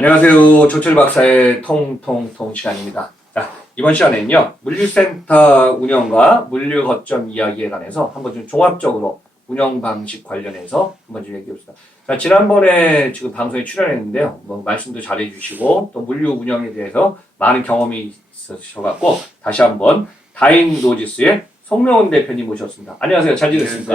안녕하세요. 조철 박사의 통통통 시간입니다. 자, 이번 시간에는요, 물류센터 운영과 물류 거점 이야기에 관해서 한번 좀 종합적으로 운영 방식 관련해서 한번 좀 얘기해 봅시다. 자, 지난번에 지금 방송에 출연했는데요, 뭐 말씀도 잘해 주시고, 또 물류 운영에 대해서 많은 경험이 있으셔 갖고, 다시 한번 다인 로지스의 송명훈 대표님 모셨습니다. 안녕하세요. 잘 지냈습니까?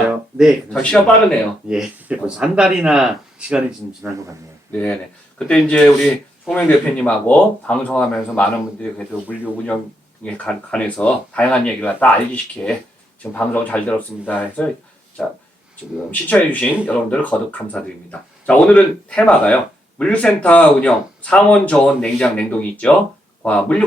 안녕하세요. 네. 자, 시간 빠르네요. 예. 벌써 한 달이나 시간이 지금 지난 것 같네요. 네네. 그때 이제 우리 송명 대표님하고 방송하면서 많은 분들이 그래도 물류 운영에 관- 관해서 다양한 얘기를 갖다 알기시키게 지금 방송 잘 들었습니다. 해서 자, 지금 시청해주신 여러분들 거듭 감사드립니다. 자, 오늘은 테마가요. 물류센터 운영, 상원 저온 냉장 냉동이 있죠. 과 물류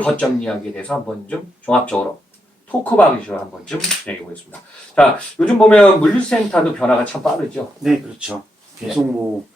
거점 이야기에 대해서 한번 좀 종합적으로 토크 방식으로 한번 좀 진행해 보겠습니다. 자, 요즘 보면 물류센터도 변화가 참 빠르죠. 네, 그렇죠. 계속 뭐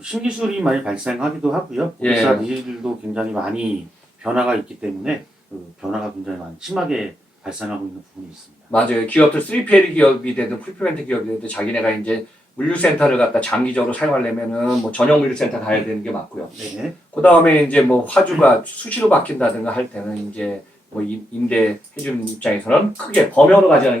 신기술이 많이 발생하기도 하고요. 예. 회사 일들도 굉장히 많이 변화가 있기 때문에 그 변화가 굉장히 많이 심하게 발생하고 있는 부분이 있습니다. 맞아요. 기업들 3PL 기업이 되든 풀피멘트 기업이 되든 자기네가 이제 물류센터를 갖다 장기적으로 사용하려면은 뭐 전용 물류센터 가야 되는 게 맞고요. 네. 그 다음에 이제 뭐 화주가 수시로 바뀐다든가 할 때는 이제 뭐 임- 임대해주는 입장에서는 크게 범용으로 가자는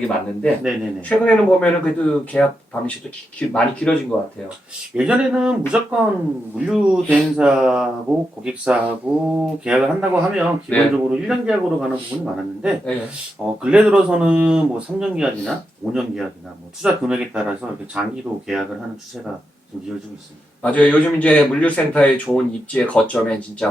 게 맞는데 네네네. 최근에는 보면은 그래도 계약 방식도 기- 기- 많이 길어진 것 같아요. 예전에는 무조건 물류 대행사하고 고객사하고 계약을 한다고 하면 기본적으로 1년 계약으로 가는 부분이 많았는데 네. 어, 근래 들어서는 뭐 3년 계약이나 5년 계약이나 뭐 투자 금액에 따라서 이렇게 장기로 계약을 하는 추세가 좀 이어지고 있습니다. 맞아요. 요즘 이제 물류센터의 좋은 입지의 거점에 진짜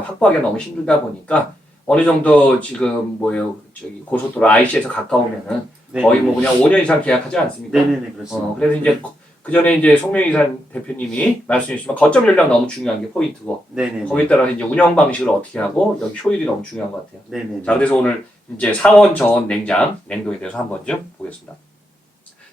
확보하기가 너무 힘들다 보니까 어느 정도 지금 뭐요 저기 고속도로 IC에서 가까우면은 네, 거의 뭐 그냥 5년 이상 계약하지 않습니까? 네네네 그렇습니다. 어, 그래서 이제 그 전에 이제 송명희산 대표님이 말씀해 주시면 거점 연령 너무 중요한 게 포인트고 네네. 거기에 따라서 이제 운영 방식을 어떻게 하고 여기 효율이 너무 중요한 것 같아요. 네네. 자, 그래서 오늘 이제 상원 저온 냉장 냉동에 대해서 한번 좀 보겠습니다.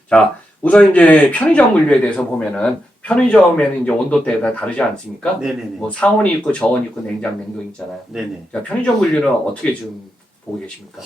자, 우선 이제 편의점 물류에 대해서 보면은 편의점에는 이제 온도대가 다르지 않습니까? 네네네. 뭐 상온이 있고 저온이 있고 냉장 냉동 있잖아요. 네네. 자, 편의점 물류는 어떻게 좀 보고 계십니까?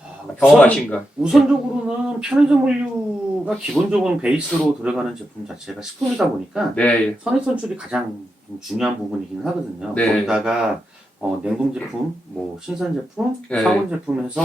아, 경험하신가? 우선, 적으로는 편의점 물류가 기본적인 베이스로 들어가는 제품 자체가 식품이다 보니까 네, 선입 선출이 가장 좀 중요한 부분이긴 하거든요. 네. 거기다가 어, 냉동 제품, 뭐 신선 제품, 네. 상온 제품에서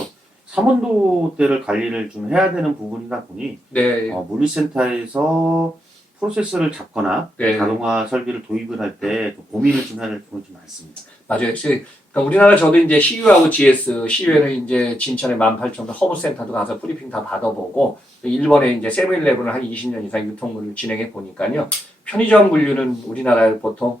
삼온도대를 관리를 좀 해야 되는 부분이다 보니 네, 어, 물류센터에서 프로세스를 잡거나 네. 자동화 설비를 도입을 할 때 고민을 좀될 부분이 좀 많습니다. 맞아요. 그러니까 우리나라 저도 이제 CU하고 GS, CU에는 이제 진천에 18,000도 허브센터도 가서 브리핑 다 받아보고 또 일본에 이제 세븐일레븐을 한 20년 이상 유통물을 진행해 보니까요. 편의점 물류는 우리나라에 보통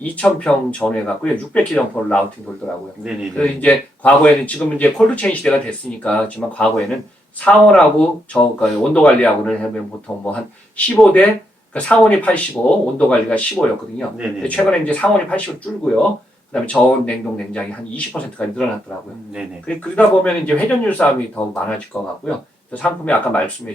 2,000평 전후에 갖고요. 600개 점포를 라우팅 돌더라고요. 네네네. 그래서 이제 과거에는 지금은 이제 콜드체인 시대가 됐으니까 하지만 과거에는 상온하고 저 그러니까 온도 관리하고는 보통 뭐 한 15대 그 상온이 85, 온도 관리가 15였거든요. 네네. 최근에 이제 상온이 80을 줄고요. 그다음에 저온 냉동 냉장이 한 20%까지 늘어났더라고요. 음, 네네. 그래- 그러다 보면 이제 회전율 싸움이 더 많아질 것 같고요. 또 상품이 아까 말씀해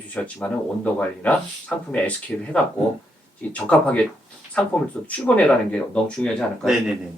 주셨지만은 온도 관리나 상품의 SK를 해갖고 이 적합하게 상품을 또 출고내라는 게 너무 중요하지 않을까요? 네네네.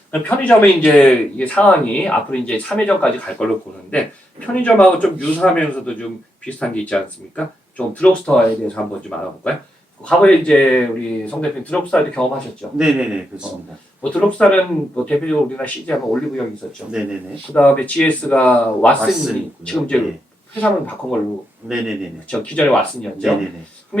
그럼 편의점에 이제 이게 상황이 앞으로 이제 3회전까지 갈 걸로 보는데 편의점하고 좀 유사하면서도 좀 비슷한 게 있지 않습니까? 좀 드럭스토어에 대해서 한번 좀 알아볼까요? 과거에 이제 우리 송 대표님 드럭스토어도 경험하셨죠? 네네네. 그렇습니다. 뭐 드럭스타는 뭐 대표적으로 우리나라 CG하면 올리브영이 있었죠. 네네네. 그 다음에 GS가 왓슨이 왓슨이고요. 지금 이제 네. 회사명 바꾼 걸로 네네네네. 저 기존에 왓슨이었죠. 네네네. 그럼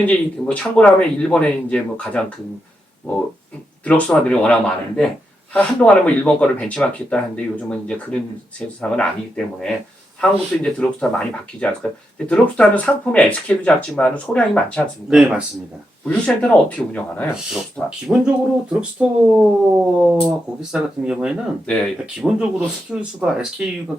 이제 이- 뭐 참고로 하면 일본에 이제 뭐 가장 큰뭐 드럭스토어들이 워낙 많은데 한- 한동안은 뭐 일본 거를 벤치마킹했다 하는데 요즘은 이제 그런 세상은 아니기 때문에 한국도 이제 드럭스토어 많이 바뀌지 않을까. 근데 드럭스토어는 상품의 SK도 작지만 소량이 많지 않습니까? 네 맞습니다. 물류센터는 어떻게 운영하나요? 드럭스토어. 기본적으로 드럭스토어 고객사 같은 경우에는 네, 기본적으로 SKU 수가 SKU가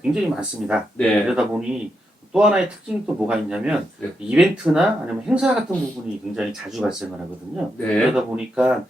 굉장히 많습니다. 네, 그러다 보니 또 하나의 특징이 또 뭐가 있냐면 네. 이벤트나 아니면 행사 같은 부분이 굉장히 자주 발생을 하거든요. 네, 그러다 보니까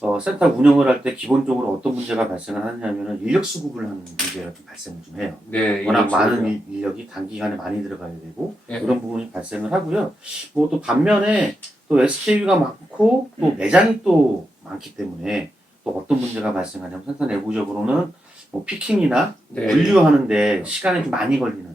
어, 센터 운영을 할 때 기본적으로 어떤 문제가 발생을 하냐면은 인력 수급을 하는 문제가 좀 발생을 좀 해요. 네. 워낙 많은. 일- 인력이 단기간에 많이 들어가야 되고 네. 그런 부분이 발생을 하고요. 뭐 또 반면에 또 SKU가 많고 또 매장이 또 많기 때문에 또 어떤 문제가 발생하냐면 센터 내부적으로는 뭐 피킹이나 네. 분류하는데 시간이 좀 많이 걸리는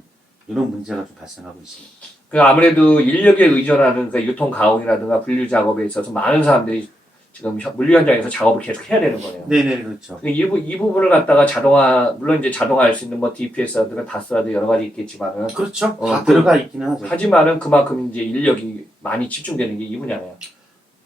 이런 문제가 좀 발생하고 있습니다. 그 아무래도 인력에 의존하는 그 유통 가공이라든가 분류 작업에 있어서 많은 사람들이 지금 현- 물류 현장에서 작업을 계속 해야 되는 거예요. 네네 그렇죠. 그 일부 이 부분을 갖다가 자동화 물론 이제 자동화할 수 있는 뭐 DPS라든가 다스라든 여러 가지 있겠지만은 그렇죠. 어, 다 그- 들어가 있기는 하죠. 하지만은 그만큼 이제 인력이 많이 집중되는 게 이 분야네요.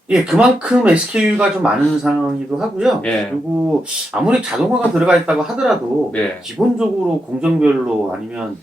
예, 그만큼 SKU가 좀 많은 상황이기도 하고요. 예. 그리고 아무리 자동화가 들어가 있다고 하더라도 네. 기본적으로 공정별로 아니면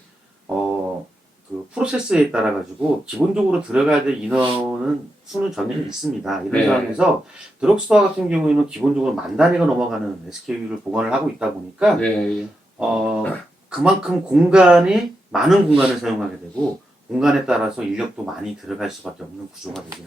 어 그 프로세스에 따라 가지고 기본적으로 들어가야 될 인원은 수는 정해져 있습니다. 이런 네. 상황에서 드럭스토어 같은 경우에는 기본적으로 만 단위가 넘어가는 SKU를 보관을 하고 있다 보니까 네. 어 그만큼 공간이 많은 공간을 사용하게 되고 공간에 따라서 인력도 많이 들어갈 수밖에 없는 구조가 되죠.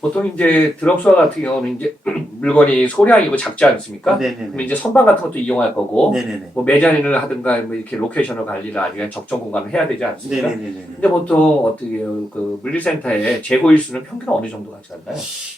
보통 이제 드럭스와 같은 경우는 이제 물건이 소량이고 작지 않습니까? 그럼 네네네. 이제 선반 같은 것도 이용할 거고 네네네. 뭐 매장인을 하든가 뭐 이렇게 로케이션을 관리를 아니면 적정 공간을 해야 되지 않습니까? 네네네네. 근데 보통 어떻게? 그 물류센터의 재고 일수는 평균 어느 정도 가지 않나요?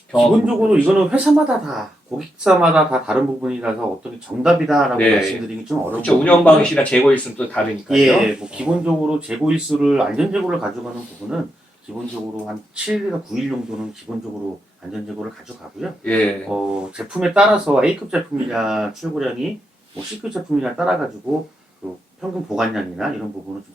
기본적으로 이거는 회사마다 다 고객사마다 다 다른 부분이라서 어떤 게 정답이다라고 네. 말씀드리기 좀 어려운 그렇죠. 운영 방식이나 재고 일수는 또 다르니까요. 예, 뭐 기본적으로 재고 일수를 안전 재고를 가져가는 부분은 기본적으로 한 7일에서 9일 정도는 기본적으로 안전 재고를 가져가고요. 예. 어, 제품에 따라서 A급 제품이냐 출고량이 뭐 C급 제품이냐 따라 가지고 그 평균 보관량이나 이런 부분은 좀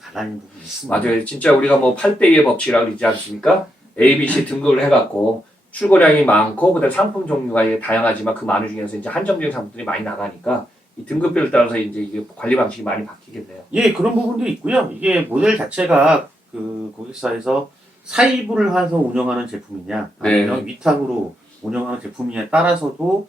달라지는 부분이 있습니다. 맞아요. 진짜 우리가 뭐 8대2의 법칙이라고 그러지 않습니까? A, B, C 등급을 해갖고 출고량이 많고 그다음 상품 종류가 다양하지만 그 많은 중에서 이제 한정적인 상품들이 많이 나가니까 이 등급별에 따라서 이제 이게 관리 방식이 많이 바뀌겠네요. 예, 그런 부분도 있고요. 이게 모델 자체가 그 고객사에서 사입을 해서 운영하는 제품이냐, 아니면 위탁으로 운영하는 제품이냐에 따라서도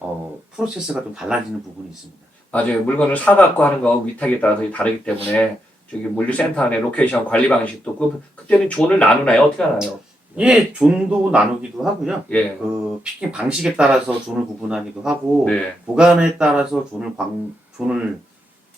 어, 프로세스가 좀 달라지는 부분이 있습니다. 맞아요. 물건을 사갖고 하는 거 위탁에 따라서 다르기 때문에 저기 물류센터 안에 로케이션 관리 방식도 그 그때는 존을 나누나요? 어떻게 하나요? 예, 존도 나누기도 하고요. 예. 그 피킹 방식에 따라서 존을 구분하기도 하고 네. 보관에 따라서 존을 광, 존을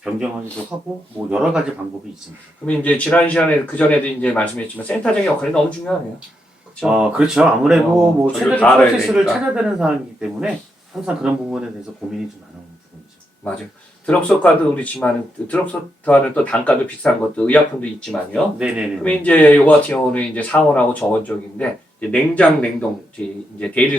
변경하기도 하고 뭐 여러 가지 방법이 있습니다. 그러면 이제 지난 시간에 그 전에도 이제 말씀했지만 센터장의 역할이 너무 중요하네요. 그렇죠? 어, 그렇죠. 아무래도 어, 뭐 알아야 프로세스를 되니까. 찾아야 되는 상황이기 때문에 항상 그런 부분에 대해서 고민이 좀 많은 부분이죠. 맞아요. 드럭소가도 그렇지만 드럭소가는 또 단가도 비싼 것도 의약품도 있지만요. 네네네. 그러면 이제 요거 같은 경우는 이제 상온하고 저온 쪽인데 이제 냉장, 냉동 이제 데일리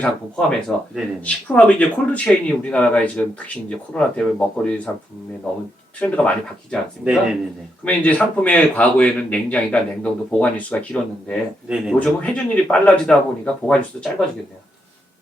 상품 포함해서 네네네. 식품하고 이제 콜드 체인이 우리나라가 지금 특히 이제 코로나 때문에 먹거리 상품에 너무 트렌드가 많이 바뀌지 않습니까? 네네네. 그러면 이제 상품의 과거에는 냉장이나 냉동도 보관 일수가 길었는데 네네. 요즘은 회전율이 빨라지다 보니까 보관 일수도 짧아지겠네요.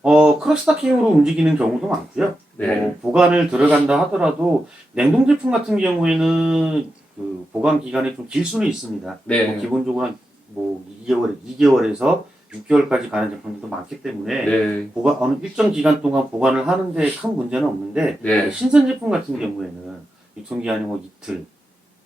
어 크로스타킹으로 움직이는 경우도 많고요. 네. 어, 보관을 들어간다 하더라도 냉동 제품 같은 경우에는 그 보관 기간이 좀 길 수는 있습니다. 네. 뭐 기본적으로 한뭐 2개월, 2개월에서 6개월까지 가는 제품도 많기 때문에 네. 보관 어느 일정 기간 동안 보관을 하는데 큰 문제는 없는데 네. 신선 제품 같은 경우에는 유통기한이 뭐 이틀,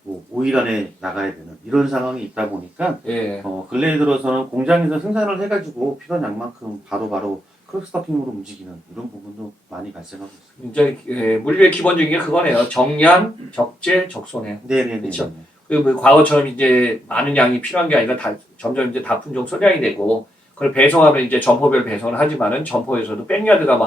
뭐 5일 안에 나가야 되는 이런 상황이 있다 보니까 예. 어, 근래에 들어서는 공장에서 생산을 해가지고 필요한 양만큼 바로바로 크로스타킹으로 움직이는 이런 부분도 많이 발생하고 있습니다. 이제 예, 물류의 기본적인 게 그거네요. 정량, 적재, 적소네. 네네네. 그쵸. 그리고 뭐 과거처럼 이제 많은 양이 필요한 게 아니라 다, 점점 이제 다 품 종 소량이 되고 그걸 배송하면 이제 점포별 배송을 하지만은 점포에서도 백야드가 뭐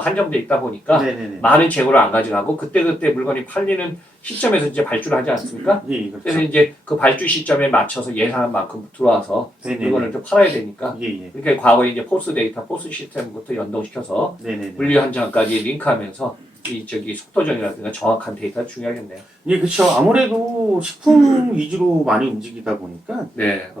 한정돼 있다 보니까 네네네. 많은 재고를 안 가져가고 그때그때 물건이 팔리는 시점에서 이제 발주를 하지 않습니까? 예, 그래서 그렇죠. 이제 그 발주 시점에 맞춰서 예상한 만큼 들어와서 네네네. 물건을 좀 팔아야 되니까 예, 예. 그러니까 과거에 이제 포스 데이터, 포스 시스템부터 연동시켜서 네네네. 물류 현장까지 링크하면서 이 저기 속도전이라든가 정확한 데이터가 중요하겠네요. 예, 그렇죠. 아무래도 식품 위주로 많이 움직이다 보니까 네.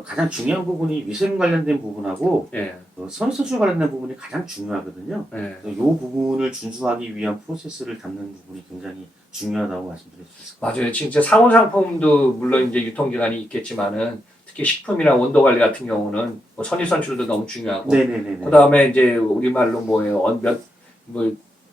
가장 중요한 부분이 위생 관련된 부분하고 네. 어, 선수수 관련된 부분이 가장 중요하거든요. 네. 이 부분을 준수하기 위한 프로세스를 담는 부분이 굉장히 중요하다고 말씀드릴 수 있을 것 같아요. 맞아요. 진짜 상온 상품도 물론 이제 유통기간이 있겠지만은 특히 식품이나 온도 관리 같은 경우는 뭐 선입 선출도 너무 중요하고 네네네. 그 다음에 이제 우리말로 뭐예요? 언- 몇, 뭐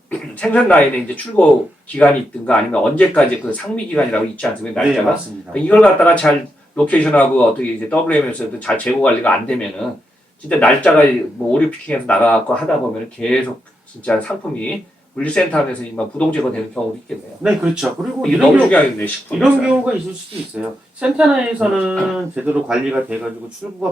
생산 라인에 이제 출고 기간이 있든가 아니면 언제까지 그 상미 기간이라고 있지 않습니까? 네, 날짜가. 맞습니다. 이걸 갖다가 잘 로케이션하고 어떻게 이제 WM에서도 잘 재고 관리가 안 되면은 진짜 날짜가 뭐 오류 피킹해서 나가고 하다 보면은 계속 진짜 상품이 물류센터 안에서 이만 부동 제거 되는 경우도 있겠네요. 네, 그렇죠. 그리고 이런 너무 경우, 중요하겠네 식품. 이런 경우가 있을 수도 있어요. 센터 내에서는 제대로 관리가 돼가지고 출구가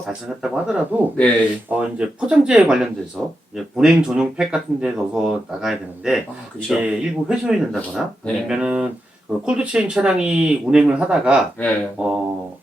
발생했다고 하더라도 네. 어 이제 포장재에 관련돼서 이제 보냉 전용 팩 같은 데 넣어서 나가야 되는데 아, 그렇죠. 이게 일부 회수이 된다거나 네. 아니면은 그 콜드체인 차량이 운행을 하다가 네. 어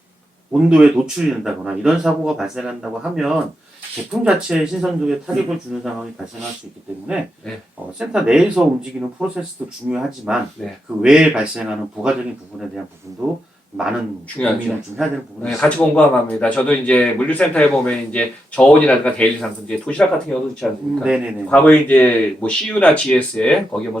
온도에 노출이 된다거나 이런 사고가 발생한다고 하면 제품 자체의 신선도에 타격을 주는 상황이 발생할 수 있기 때문에 네. 어, 센터 내에서 움직이는 프로세스도 중요하지만 네. 그 외에 발생하는 부가적인 부분에 대한 부분도 많은. 고민을 좀 해야 되는 부분이 네. 같이 공부합니다. 저도 이제 물류센터에 보면 이제 저온이라든가 데일리 상품 이제 도시락 같은 경우도 있지 않습니까? 네네네. 과거에 이제 뭐 CU나 GS에 거기 뭐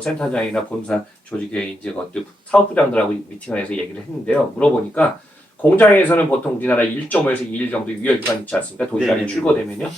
센터장이나 본사 조직의 이제 그것도 사업부장들하고 미팅을 해서 얘기를 했는데요. 물어보니까 공장에서는 보통 우리나라 1.5에서 2일 정도 유효 기간 있지 않습니까? 도시락이 네네네. 출고되면요.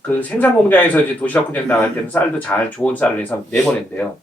그 생산 공장에서 이제 도시락 공장 나갈 때는 쌀도 잘 좋은 쌀을 내서 내보낸대요.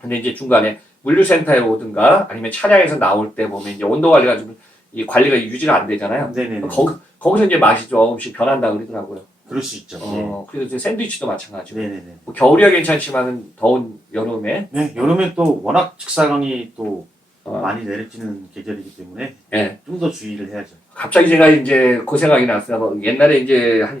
근데 이제 중간에 물류센터에 오든가 아니면 차량에서 나올 때 보면 이제 온도 관리가 좀 이 관리가 유지가 안 되잖아요. 네네네. 거기 거기서 이제 맛이 조금씩 변한다 그러더라고요. 그럴 수 있죠. 어, 그래서 이제 샌드위치도 마찬가지고. 네. 뭐 겨울이야 괜찮지만은 더운 여름에 네, 여름에 또 워낙 직사광이 또 어, 많이 내리쬐는 계절이기 때문에 예. 좀 더 주의를 해야죠. 갑자기 제가 이제 그 생각이 났어요. 뭐 옛날에 이제 한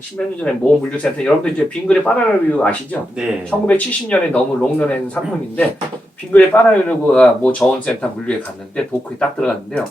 십몇 년 전에 모 물류센터 여러분들 이제 빙그레 바나나우유 아시죠? 네. 1970년에 너무 롱런한 상품인데 빙그레 바나나우유가 모 저온센터 물류에 갔는데 도크에 딱 들어갔는데요.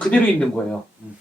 그대로 있는 거예요. 음.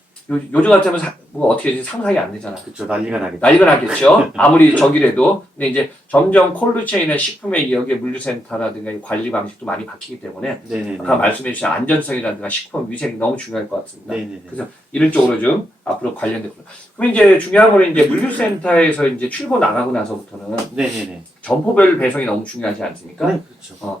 요, 요즘 같으면 사- 뭐 어떻게 이제 상상이 안 되잖아요. 그렇죠. 난리가 나겠죠. 난리가 나겠죠. 아무리 저기라도. 근데 이제 점점 콜드체인의 식품의 여기에 물류센터라든가 이 관리 방식도 많이 바뀌기 때문에 네네네. 아까 말씀해 주신 안전성이라든가 식품 위생이 너무 중요할 것 같습니다. 네네네. 그래서 이런 쪽으로 좀 앞으로 관련된 거. 그럼 이제 중요한 거는 이제 물류센터에서 이제 출고 나가고 나서부터는 네네네. 점포별 배송이 너무 중요하지 않습니까? 네, 그렇죠. 어,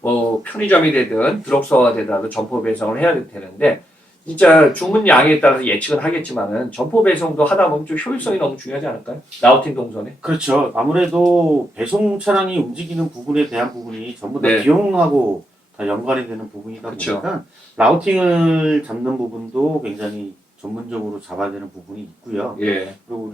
뭐 편의점이 되든 드럭스토어가 되더라도 점포 배송을 해야 되는데 진짜 주문 양에 따라서 예측은 하겠지만은 점포 배송도 하다 보면 좀 효율성이 너무 중요하지 않을까요? 라우팅 동선에. 그렇죠. 아무래도 배송 차량이 움직이는 부분에 대한 부분이 전부 다 네. 비용하고 다 연관이 되는 부분이다 그렇죠. 보니까 라우팅을 잡는 부분도 굉장히 전문적으로 잡아야 되는 부분이 있고요. 예. 그리고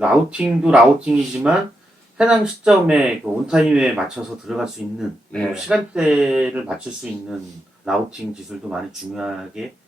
라우팅도 라우팅이지만 해당 시점에 그 온타임에 맞춰서 들어갈 수 있는 네. 시간대를 맞출 수 있는 라우팅 기술도 많이 중요하게 좀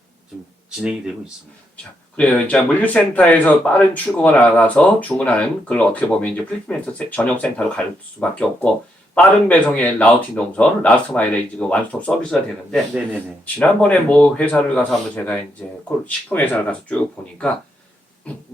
진행이 되고 있습니다. 자, 그래요. 자, 물류센터에서 빠른 출고가 나가서 주문하는 그걸 어떻게 보면 이제 플리트멘트 세- 전용 센터로 갈 수밖에 없고 빠른 배송의 라우팅 동선, 라스트 마일의 지금 완스톱 서비스가 되는데 네네네. 지난번에 뭐 회사를 가서 한번 제가 이제 콜- 식품 회사를 가서 쭉 보니까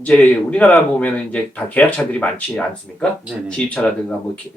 이제 우리나라 보면은 이제 다 계약차들이 많지 않습니까? 네네. 지입차라든가 뭐 계-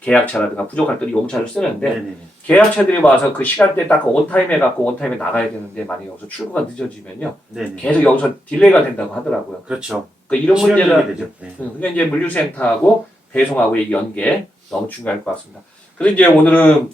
계약차라든가 부족할 때 용차를 쓰는데 네네네. 계약차들이 와서 그 시간대 딱 온타임에 갖고 온타임에 나가야 되는데 만약에 여기서 출고가 늦어지면요 네네. 계속 여기서 딜레이가 된다고 하더라고요. 그렇죠. 그러니까 이런 문제가 실현이 되죠. 네. 그러니까 이제 물류센터하고 배송하고의 연계 너무 중요할 것 같습니다. 그래서 이제 오늘은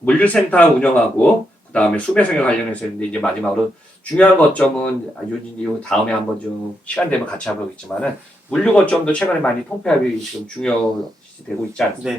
물류센터 운영하고 그 다음에 수배송에 관련해서 했는데 이제 마지막으로 중요한 거점은 아, 요, 요 다음에 한번 좀 시간 되면 같이 해보겠지만은 물류 거점도 최근에 많이 통폐합이 지금 중요시되고 있지 않습니까?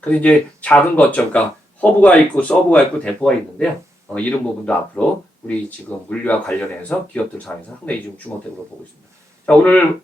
그래서 이제 작은 거점, 그러니까 허브가 있고 서브가 있고 대포가 있는데요. 어, 이런 부분도 앞으로 우리 지금 물류와 관련해서 기업들 상에서 상당히 지금 주목적으로 보고 있습니다. 자, 오늘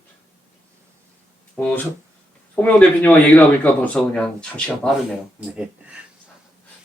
어, 소- 송명 대표님과 얘기를 하니까 벌써 그냥 참 시간 빠르네요. 네.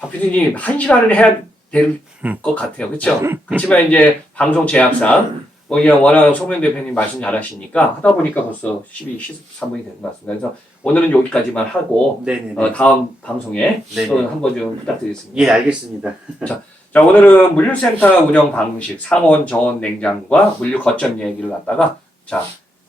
박 PD님 한 시간을 해야 될 것 같아요. 그렇죠? 그렇지만 이제 방송 제약상 뭐 그냥 워낙 송명 대표님 말씀 잘하시니까 하다 보니까 벌써 12, 13분이 되는 것 같습니다. 그래서 오늘은 여기까지만 하고 네네네. 어, 다음 방송에 네네. 또 한번 좀 부탁드리겠습니다. 예, 알겠습니다. 자, 오늘은 물류센터 운영 방식, 상온, 저온 냉장과 물류 거점 얘기를 갖다가 자,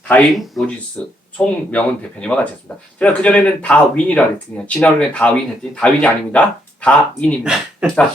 다인 로지스 송명은 대표님과 같이 했습니다. 제가 그 전에는 다윈이라 그랬더니 지난번에 다윈 했더니 다윈이 아닙니다. 다 인입니다. 자,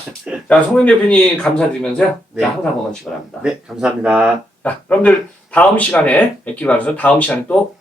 자, 송명 대표님 감사드리면서요. 네. 자, 항상 건강하시기 바랍니다. 네, 감사합니다. 자, 여러분들 다음 시간에 뵙기 바라서 다음 시간에 또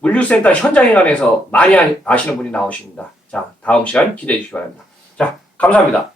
물류센터 현장에 관해서 많이 아- 아시는 분이 나오십니다. 자, 다음 시간 기대해 주시기 바랍니다. 자, 감사합니다.